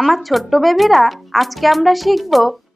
আমার ছোট্ট বেবিরা, আজকে আমরা শিখব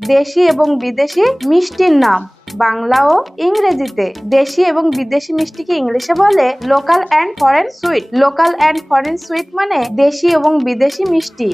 দেশি এবং বিদেশি মিষ্টির নাম। বাংলা ও ইংরেজিতে দেশি এবং বিদেশি মিষ্টিকে ইংলিশে বলে local and foreign sweet local and foreign sweet মানে দেশি এবং বিদেশি মিষ্টি।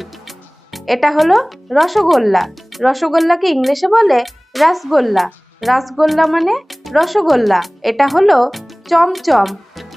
এটা হলো রসগোল্লা। রসগোল্লাকে ইংলিশে বলে রাসগোল্লা। রাসগোল্লা মানে রসগোল্লা। এটা হলো চমচম।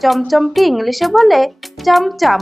চমচমকে ইংলিশে বলে চমচম।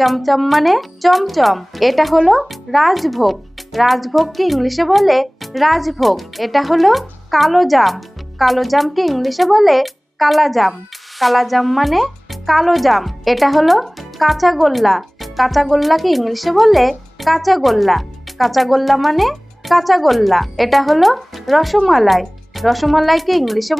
চমচম মানে চমচম। এটা হলো রাজভোগ। রাজভোগকে ইংলিশে বলে রাজভোগ। এটা হলো কালো জাম কালো জামকে ইংলিশে বলে কালাজাম। কালাজাম মানে কালো জাম এটা হলো কাঁচা গোল্লা কাঁচা গোল্লাকে ইংলিশে বলে কাঁচা গোল্লা কাঁচা গোল্লা মানে কাঁচা গোল্লা এটা হলো রসমালাই। রসমালাইকে ইংলিশে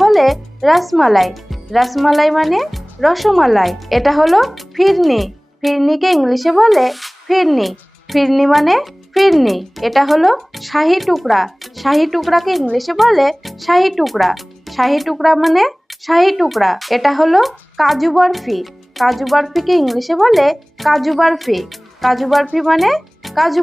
বলে রসমালাই। রসমালাই মানে রসমালাই। এটা হলো ফিরনি। ফিরনিকে ইংলিশে বলে? ফিরনি। ফিরনি মানে ফিরনি। এটা হলো শাহি টুকরা। শাহি টুকরাকে ইংলিশে বলে? শাহি টুকরা। শাহি টুকরা মানে শাহি টুকরা। এটা হলো কাজু বরফি। কাজু বরফিকে ইংলিশে বলে? কাজু বরফি। কাজু বরফি মানে কাজু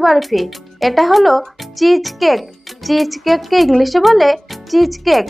বরফি। এটা হলো চিজ কেক। চিজ কেককে ইংলিশে বলে? Cheese cake.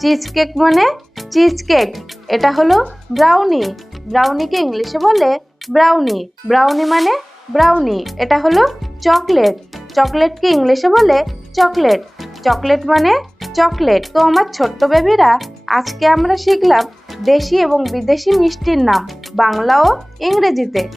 চিজ কেক মানে চিজ কেক। এটা হলো ব্রাউনি। ব্রাউনিকে ইংলিশে বলে? ব্রাউনি ব্রাউনি মানে ব্রাউনি এটা হলো চকলেট চকলেটকে ইংলিশে বলে চকলেট চকলেট মানে চকলেট তো আমার ছোট্ট বেবিরা, আজকে আমরা শিখলাম দেশি এবং বিদেশি মিষ্টির নাম, বাংলা ও ইংরেজিতে।